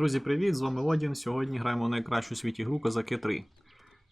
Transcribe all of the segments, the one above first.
Друзі, привіт! З вами Одін. Сьогодні граємо в найкращу світі гру Козаки 3.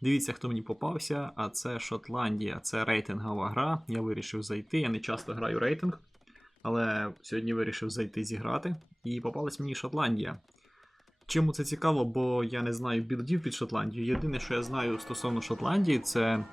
Дивіться, хто мені попався, а це Шотландія, це рейтингова гра. Я вирішив зайти. Я не часто граю рейтинг, але сьогодні вирішив зайти зіграти. І попалась мені Шотландія. Чому це цікаво, бо я не знаю білдів під Шотландію. Єдине, що я знаю стосовно Шотландії, це.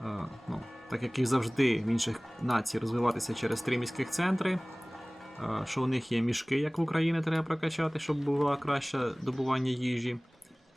Е, ну, так як і завжди в інших націй розвиватися через три міських центри. Що у них є мішки, як в Україні треба прокачати, щоб було краще добування їжі.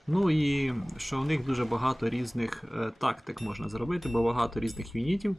Ну і що у них дуже багато різних е, тактик можна зробити, бо багато різних юнітів.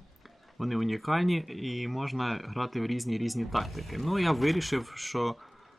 Вони унікальні і можна грати в різні різні тактики. Ну, я вирішив, що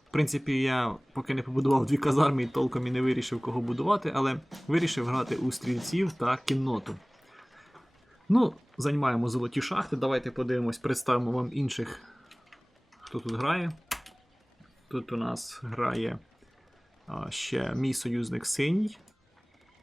в принципі я поки не побудував дві казарми і толком і не вирішив кого будувати, але вирішив грати у стрільців та кінноту. Ну, займаємо золоті шахти. Давайте подивимось, представимо вам інших хто тут грає. Тут у нас грає а, ще мій союзник синій.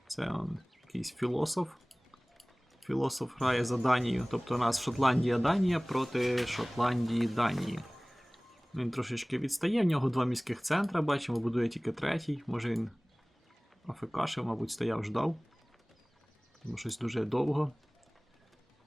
Це он, якийсь філософ. Філософ грає за Данію. Тобто у нас Шотландія-Данія проти Шотландії Данії. Він трошечки відстає, в нього два міських центра, бачимо, будує тільки третій. Може він АФКшив, мабуть, стояв, ждав. Тому щось дуже довго.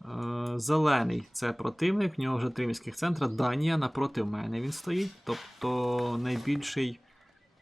Е, Зелений це противник, в нього вже три міських центра. Данія напроти мене він стоїть. Тобто найбільший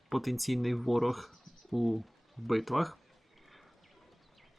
потенційний ворог у битвах.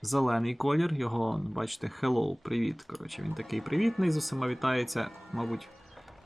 Зелений колір, його, бачите, hello, привіт. Коротше, він такий привітний, з усіма вітається, мабуть.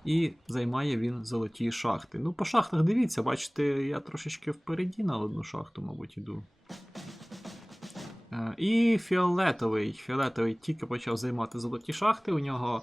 І займає він золоті шахти. Ну, по шахтах дивіться, бачите, я трошечки впереді на одну шахту, мабуть, іду. Е, І фіолетовий. Фіолетовий тільки почав займати золоті шахти. У нього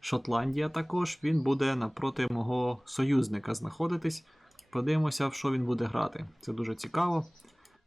Шотландія також. Він буде напроти мого союзника знаходитись. Подивимося, в що він буде грати. Це дуже цікаво.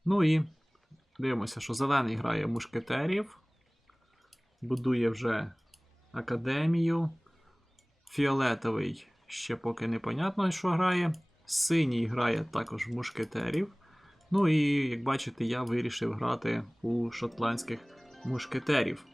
Ну і дивимося, що зелений грає мушкетерів. Будує вже академію. Фіолетовий ще поки непонятно, що грає. Синій грає також мушкетерів. Ну і, як бачите, я вирішив грати у шотландських мушкетерів.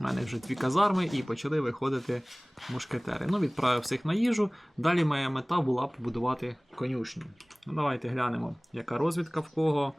У мене вже дві казарми і почали виходити мушкетери. Ну, відправив всіх на їжу. Далі моя мета була побудувати конюшню. Ну, Давайте глянемо, яка розвідка в кого.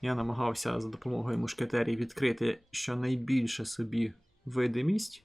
Я намагався за допомогою мушкетерів відкрити щонайбільше собі видимість,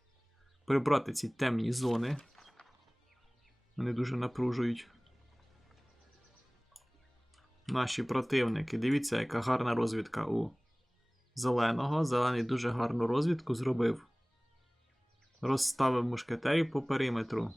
прибрати ці темні зони. Вони дуже напружують наші противники. Дивіться, яка гарна розвідка у зеленого. Зелений дуже гарну розвідку зробив. Розставив мушкетерів по периметру.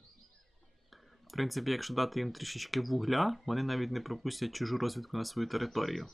В принципі, якщо дати їм трішечки вугля, вони навіть не пропустять чужу розвідку на свою територію.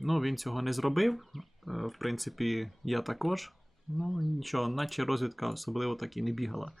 Ну, він цього не зробив. Е, В принципі, я також. Ну, нічого, наче розвідка особливо так і не бігала.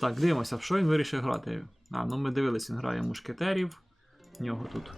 Так, дивимося, в що він вирішив грати. А, ну ми дивились, він грає мушкетерів. В нього тут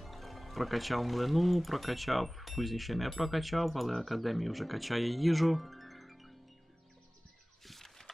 прокачав млину, прокачав, кузні ще не прокачав, але академія вже качає їжу.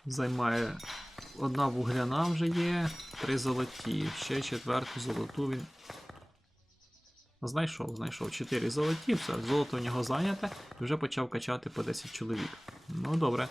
Займає одна вугляна вже є, три золоті. Ще четверту золоту він. Знайшов, знайшов. Чотири золоті, все, золото у нього зайняте і вже почав качати по 10 чоловік. Ну, добре.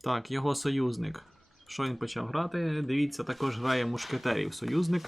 Так, його союзник. Що він почав грати? Дивіться, також грає мушкетерів союзник.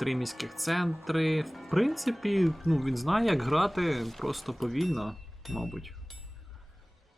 Три міських центри. В принципі, ну, він знає, як грати просто повільно, мабуть.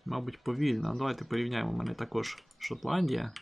Мабуть, повільно. Ну, Давайте порівняємо. У мене також Шотландія.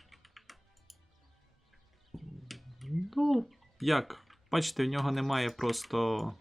Ну, як? Бачите, в нього немає просто.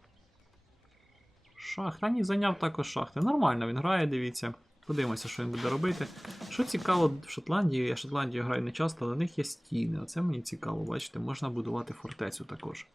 Шахт. А ні, зайняв також шахти. Нормально він грає, дивіться. Подивимося, що він буде робити. Що цікаво в Шотландії, я Шотландію граю не часто, але в них є стіни. Оце мені цікаво, бачите, можна будувати фортецю також.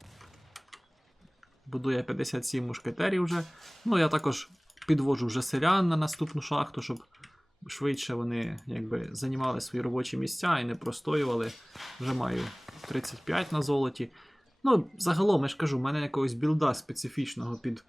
Будує 57 мушкетерів вже. Ну, я також підвожу вже селян на наступну шахту, щоб швидше вони якби займали свої робочі місця і не простоювали. Вже маю 35 на золоті. Ну, загалом, я ж кажу, в мене якогось білда специфічного під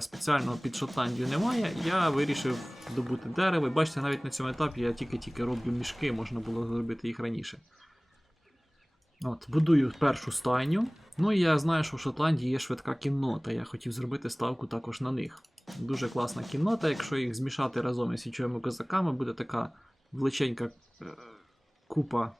спеціального під Шотландію немає. Я вирішив добути дерево. Бачите, навіть на цьому етапі я тільки-тільки роблю мішки, можна було зробити їх раніше. От, Будую першу стайню. Ну і я знаю, що в Шотландії є швидка кіннота. Я хотів зробити ставку також на них. Дуже класна кіннота, якщо їх змішати разом із січовими козаками, буде така величенька е, купа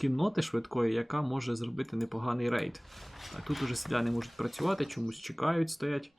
кінноти швидкої, яка може зробити непоганий рейд. А тут уже селяни можуть працювати, чомусь чекають, стоять.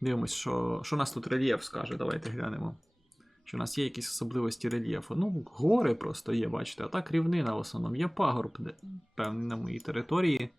Дивимось, що, що нас тут рельєф скаже. Давайте глянемо. Чи у нас є якісь особливості рельєфу? Ну, гори просто є, бачите, а так рівнина в основному. Є пагорб, певний на моїй території.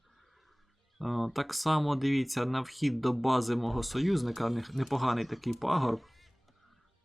Е, Так само дивіться, на вхід до бази мого союзника непоганий такий пагорб.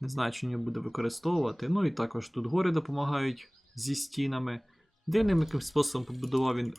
Не знаю, чи він буде використовувати. Ну і також тут гори допомагають зі стінами. Дивним яким способом побудував він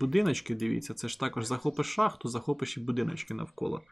будиночки, дивіться, це ж також захопиш шахту, захопиш і будиночки навколо.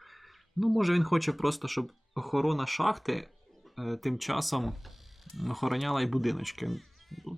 Ну, може він хоче просто, щоб охорона шахти е, тим часом охороняла і будиночки.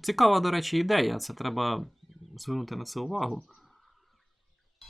Цікава, до речі, ідея, це треба звернути на це увагу.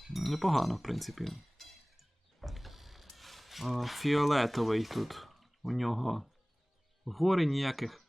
Непогано, в принципі. Е, Фіолетовий тут у нього гори ніяких.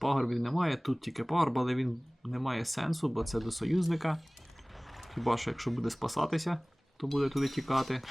Пагорбів немає, тут тільки пагорб, але він не має сенсу, бо це до союзника. Хіба що якщо буде спасатися, то буде туди тікати.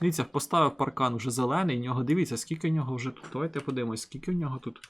Дивіться, поставив паркан вже зелений, в нього дивіться, скільки в нього вже тут. Давайте подивимось, скільки в нього тут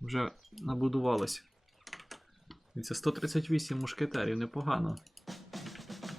вже набудувалось. Дивіться, 138 мушкетерів, непогано.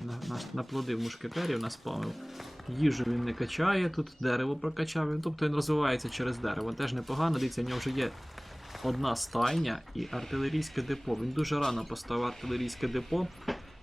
На, на, наплодив мушкетерів, наспамив. Їжу він не качає, тут дерево прокачав, тобто він розвивається через дерево. Теж непогано. Дивіться, в нього вже є одна стайня і артилерійське депо. Він дуже рано поставив артилерійське депо.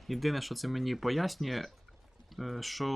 Єдине, що це мені пояснює, е, що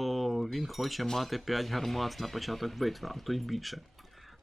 він хоче мати 5 гармат на початок битви, а то й більше.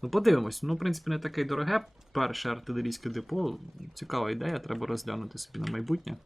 Ну, подивимось. Ну, в принципі, не таке дороге. Перше артилерійське депо. Цікава ідея, треба розглянути собі на майбутнє.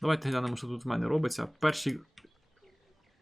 Давайте глянемо, що тут в мене робиться. Перші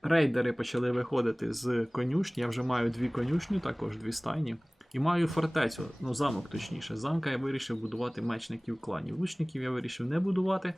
рейдери почали виходити з конюшні. Я вже маю дві конюшні, також дві стайні. І маю фортецю, ну замок точніше. Замка я вирішив будувати мечників кланів. Лучників я вирішив не будувати.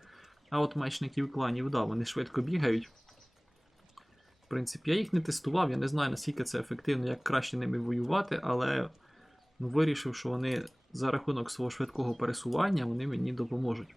А от мечників кланів, да, вони швидко бігають. В принципі, я їх не тестував, я не знаю, наскільки це ефективно, як краще ними воювати, але ну, вирішив, що вони за рахунок свого швидкого пересування вони мені допоможуть.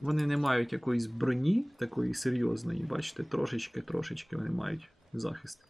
Вони не мають якоїсь броні такої серйозної, бачите, трошечки-трошечки вони мають захист.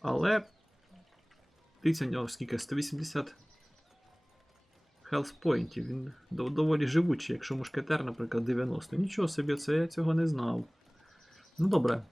Але. Дивіться, в нього скільки? 180 хелспоінтів. Він доволі живучий, якщо мушкетер, наприклад, 90. Нічого собі, це я цього не знав. Ну добре.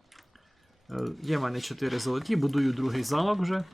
Е, Є в мене 4 золоті, будую другий замок вже.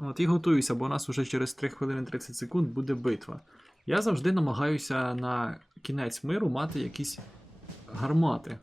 От і готуюся, бо у нас вже через 3 хвилини 30 секунд буде битва. Я завжди намагаюся на кінець миру мати якісь гармати.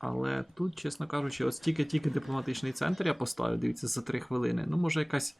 Але тут, чесно кажучи, от тільки-тільки дипломатичний центр я поставив, дивіться, за 3 хвилини. Ну, може, якась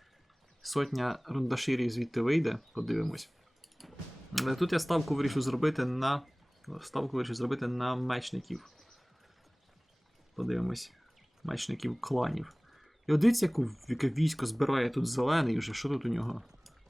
сотня рундаширів звідти вийде, подивимось. Але тут я ставку вирішив зробити на. Ставку вирішив зробити на мечників. Подивимось. Мечників кланів. І от дивіться, яку, яке військо збирає тут зелений вже. Що тут у нього?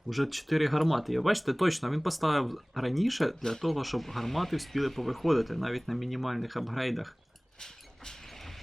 Уже 4 гармати. є. Бачите, точно, він поставив раніше для того, щоб гармати вспіли повиходити, навіть на мінімальних апгрейдах.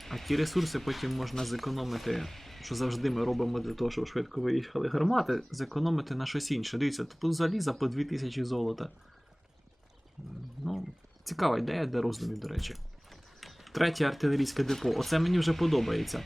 А ті ресурси потім можна зекономити, що завжди ми робимо для того, щоб швидко виїхали гармати, зекономити на щось інше. Дивіться, тут заліза по 2000 золота. Ну, цікава ідея для роздумів, до речі. Третє артилерійське депо. Оце мені вже подобається.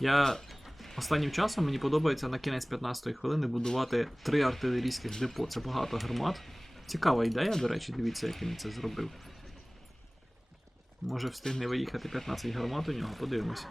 Я останнім часом мені подобається на кінець 15-ї хвилини будувати три артилерійських депо. Це багато гармат. Цікава ідея, до речі, дивіться, як він це зробив. Може встигне виїхати 15 гармат у нього, подивимось.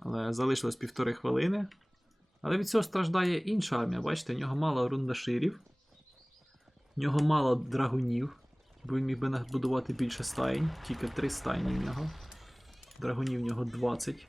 Але залишилось півтори хвилини. Але від цього страждає інша армія. Бачите, в нього мало рундаширів, в нього мало драгунів, бо він міг би набудувати більше стайн, тільки три стайні в нього. Драгунів в нього 20.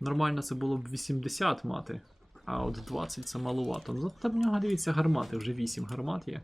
Нормально це було б 80 мати, а от 20 це малувато. Ну, Зато в нього, дивіться, гармати, вже 8 гармат є.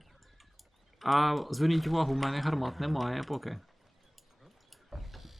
А зверніть увагу, в мене гармат немає поки.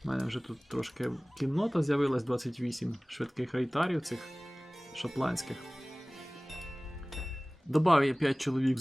У мене вже тут трошки кіннота з'явилась 28 швидких рейтарів цих шотландських. Добавив я 5 чоловік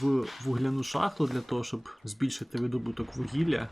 в вугляну шахту для того, щоб збільшити видобуток вугілля.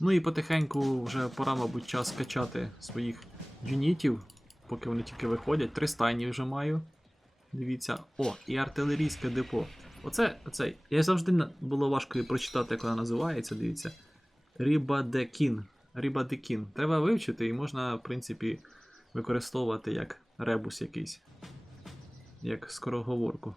Ну і потихеньку вже пора, мабуть, час качати своїх юнітів, поки вони тільки виходять. Три стайні вже маю. Дивіться. О, і артилерійське депо. Оце, оце. Я завжди було важко прочитати, як вона називається, дивіться. Рібадекін. Рібадекін. Треба вивчити і можна, в принципі, використовувати як ребус якийсь. Як скороговорку.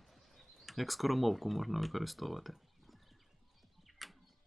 Як скоромовку можна використовувати.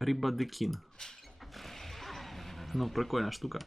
Рібадекін. Ну, прикольна штука.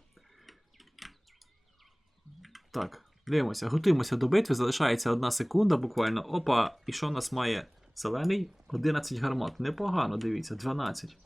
Так, дивимося, готуємося до битви, залишається одна секунда буквально. Опа, і що в нас має зелений? 11 гармат. Непогано, дивіться, 12.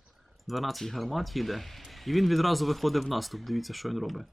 12 гармат їде. І він відразу виходить в наступ. Дивіться, що він робить.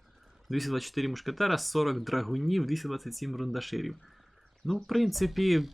224 мушкетера, 40 драгунів, 227 рундаширів. Ну, в принципі,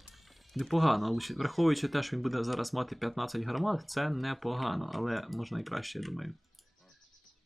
непогано. Враховуючи те, що він буде зараз мати 15 гармат, це непогано, але можна і краще, я думаю.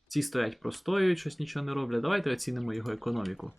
Ці стоять простоюють, щось нічого не роблять. Давайте оцінимо його економіку.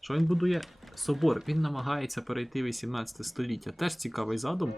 Що він будує? Собор. Він намагається перейти в 18 століття. Теж цікавий задум.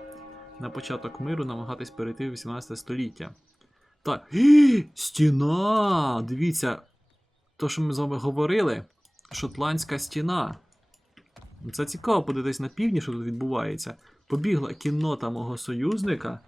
На початок миру намагатись перейти в 18 століття. Так. Гі! Стіна! Дивіться. То, що ми з вами говорили. Шотландська стіна. Це цікаво подивитись на півдні, що тут відбувається. Побігла кіннота мого союзника.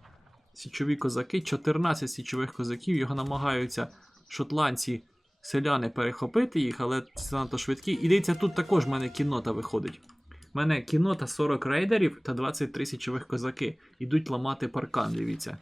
Січові козаки, 14 січових козаків, його намагаються шотландці селяни перехопити їх, але це занадто швидкі. І дивіться, тут також в мене кіннота виходить. У мене кіннота 40 рейдерів та 23 січових козаки. Ідуть ламати паркан, дивіться.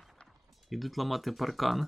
Ідуть ламати паркан.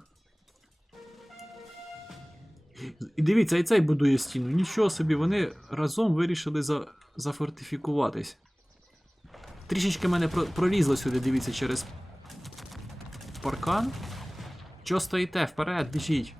І дивіться, і цей будує стіну. Нічого собі, вони разом вирішили за... зафортифікуватись. Трішечки мене про... пролізло сюди, дивіться, через паркан. Чого стоїте? Вперед, біжіть.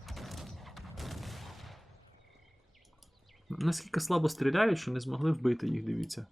Наскільки слабо стріляють, що не змогли вбити їх, дивіться.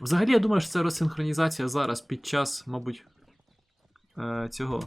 Взагалі, я думаю, що це розсинхронізація зараз під час, мабуть, е, цього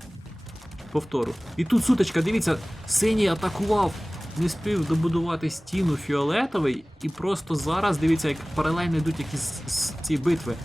повтору. І тут сутичка, дивіться, синій атакував, не спів добудувати стіну фіолетовий, і просто зараз, дивіться, як паралельно йдуть якісь ці битви.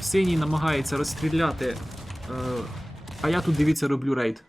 Синій намагається розстріляти. Е, а я тут, дивіться, роблю рейд.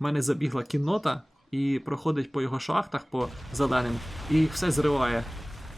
У мене забігла кіннота і проходить по його шахтах, по зеленим, і все зриває.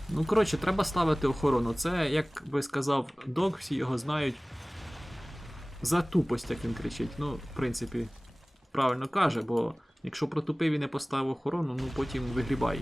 Ну, коротше, треба ставити охорону. Це, як би сказав Дог, всі його знають. За тупость, як він кричить. Ну, в принципі, правильно каже, бо якщо протупив і не поставив охорону, ну потім вигрібай.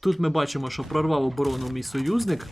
Тут ми бачимо, що прорвав оборону мій союзник.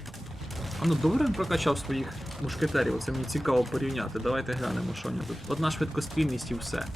А ну добре він прокачав своїх мушкетерів, це мені цікаво порівняти. Давайте глянемо, що в нього тут. Одна швидкострільність і все.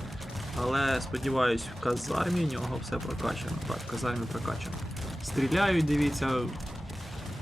Але сподіваюсь, в казармі у нього все прокачано. Так, в казармі прокачано. Стріляють, дивіться,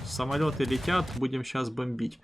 самоліти літять, будемо зараз бомбіть.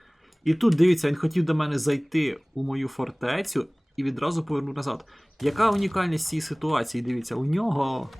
І тут, дивіться, він хотів до мене зайти у мою фортецю і відразу повернув назад. Яка унікальність цієї ситуації? Дивіться, у нього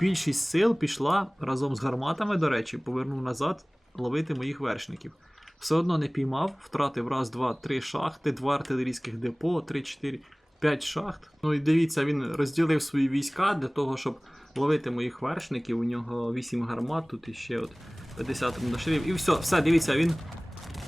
більшість сил пішла разом з гарматами, до речі, повернув назад ловити моїх вершників. Все одно не піймав, втратив раз, два, три шахти, два артилерійських депо, три-чотири. 5 шахт. Ну і дивіться, він розділив свої війська для того, щоб ловити моїх вершників. У нього 8 гармат, тут іще от 50 рунаширів. І все, все, дивіться, він.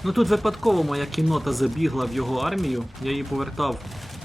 Ну тут випадково моя кіннота забігла в його армію. Я її повертав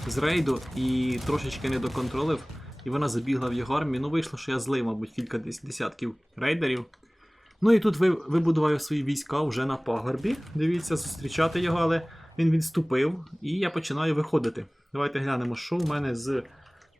з рейду і трошечки не доконтролив. І вона забігла в його армію. Ну вийшло, що я злив, мабуть, кілька десятків рейдерів. Ну і тут вибудував свої війська вже на пагорбі. Дивіться, зустрічати його, але він відступив, і я починаю виходити. Давайте глянемо, що в мене з е,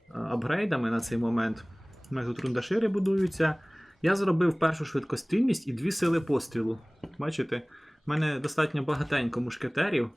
апгрейдами на цей момент. У мене тут рундашири будуються. Я зробив першу швидкострільність і дві сили пострілу. Бачите, в мене достатньо багатенько мушкетерів,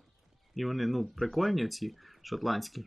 і вони, ну, прикольні, ці шотландські.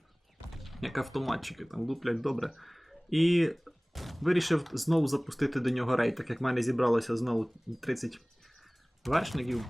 Як автоматчики, там луплять добре. І вирішив знову запустити до нього рейд, так як в мене зібралося знову 30 вершників.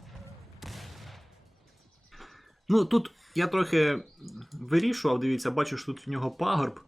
Ну, тут я трохи вирішував, дивіться, бачу, що тут в нього пагорб.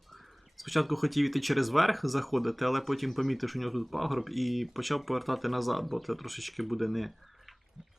Спочатку хотів іти через верх заходити, але потім помітив, що у нього тут пагорб і почав повертати назад, бо це трошечки буде не.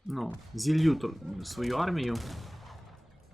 Ну, зілью свою армію.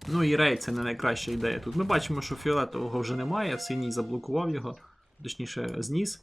Ну і рейд це не найкраща ідея. Тут ми бачимо, що фіолетового вже немає, синій заблокував його, точніше, зніс.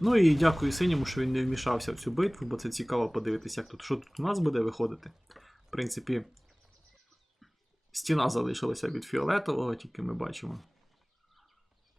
Ну і дякую синьому, що він не вмішався в цю битву, бо це цікаво подивитися, як тут, що тут у нас буде виходити. В принципі, стіна залишилася від фіолетового, тільки ми бачимо.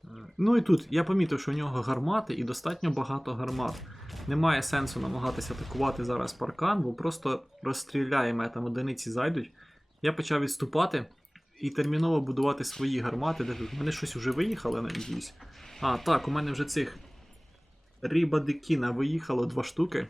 Е, Ну і тут я помітив, що у нього гармати і достатньо багато гармат. Немає сенсу намагатися атакувати зараз паркан, бо просто розстріляє мене там одиниці зайдуть. Я почав відступати і терміново будувати свої гармати. Де тут? У мене щось вже виїхало, надіюсь. А, так, у мене вже цих Рібадикіна виїхало два штуки.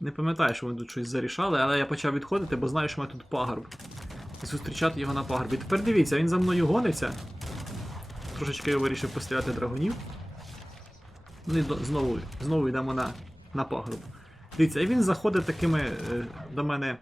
Не пам'ятаю, що вони тут щось зарішали, але я почав відходити, бо знаю, що мене тут пагорб. І зустрічати його на пагорбі. Тепер дивіться, він за мною гониться. Трошечки я вирішив постріляти драгунів. Ну і знову, знову йдемо на, на пагорб. Дивіться, і він заходить такими е, до мене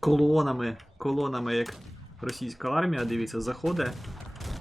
колонами, колонами, як російська армія, дивіться, заходить.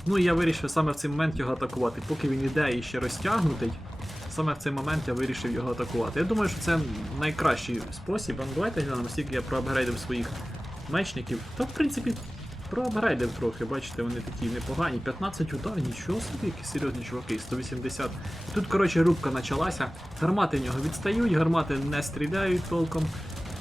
Ну і я вирішив саме в цей момент його атакувати. Поки він іде і ще розтягнутий, саме в цей момент я вирішив його атакувати. Я думаю, що це найкращий спосіб. А ну, давайте глянемо, скільки я проапгрейдив своїх мечників. Та, в принципі, проапгрейдив трохи, бачите, вони такі непогані. 15 ударів, нічого собі, які серйозні чуваки, 180. Тут, коротше, рубка почалася. Гармати в нього відстають, гармати не стріляють толком.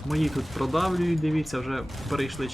Мої тут продавлюють, дивіться, вже перейшли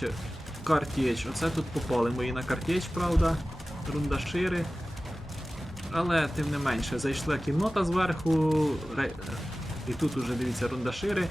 картєч. Оце тут попали мої на картєч, правда. Рундашири. Але тим не менше, зайшла кіннота зверху, і тут уже дивіться рундашири.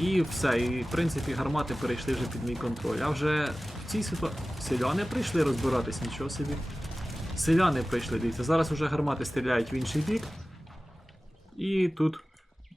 І все, і в принципі гармати перейшли вже під мій контроль. А вже в цій ситуації. Селяни прийшли розбиратись, нічого собі. Селяни прийшли, дивіться, зараз уже гармати стріляють в інший бік. І тут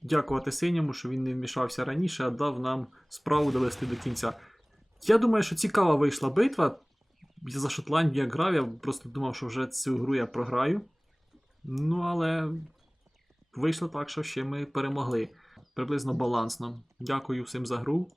дякувати синьому, що він не вмішався раніше, а дав нам справу довести до кінця. Я думаю, що цікава вийшла битва. Я за Шотландію грав, я просто думав, що вже цю гру я програю. Ну, але вийшло так, що ще ми перемогли. Приблизно балансно. Дякую всім за гру.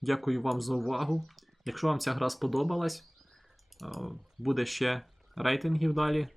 Дякую вам за увагу. Якщо вам ця гра сподобалась, е, буде ще рейтингів далі.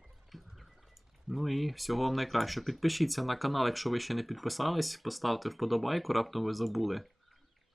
Ну і всього вам найкращого. Підпишіться на канал, якщо ви ще не підписались, поставте вподобайку, раптом ви забули.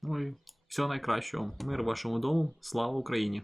Ну і всього найкращого. Мир вашому дому. Слава Україні!